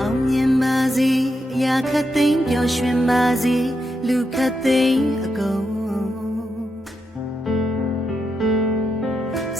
အောင်မြင်ပါစေအရာခတ်သိမ်းပျော်ရွှင်ပါစေလူခတ်သိမ်းအကုန်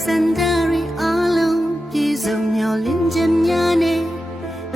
စန္ဒရီအလုံးပြေဆုံးမျောလင်းခြင်းများနဲ့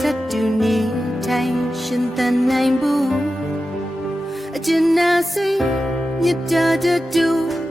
တတ်တူနေထိုင်ရှင်သန်နိုင်ဖို့အကျဉ်းနာစိတ်မြတ်တာတူ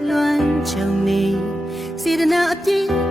လွမ်းချုံနေစေတနာအပြည့်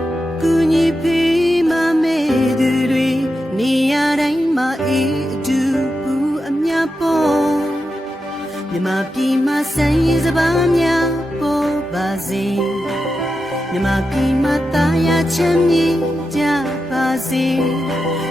မြမပြည်မှာဆန်းရည်စပါးများပေါ်ပါစေမြမပြည်မှာတာယာချမ်းမြေကြပါစေ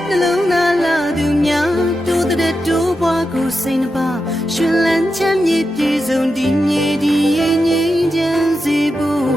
နှလုံးသားလာသူများတိုးတဲ့တိုးပွားကိုစိတ်နှပါရှင်လန်းချမ်းမြေပြေဆုံးဒီမြေဒီရဲ့ငြိမ်းချမ်းစေဖို့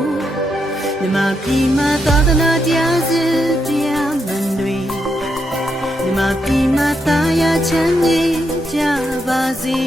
မြမပြည်မှာသာသနာတရားစတရားမန်တွေမြမပြည်မှာတာယာချမ်းမြေကြပါစေ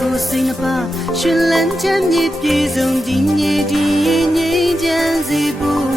ကိုစိတ်နှပါရှင်လန်းချမ်းမြေပြေဆုံးဒီညဒီညချမ်းစီဖို့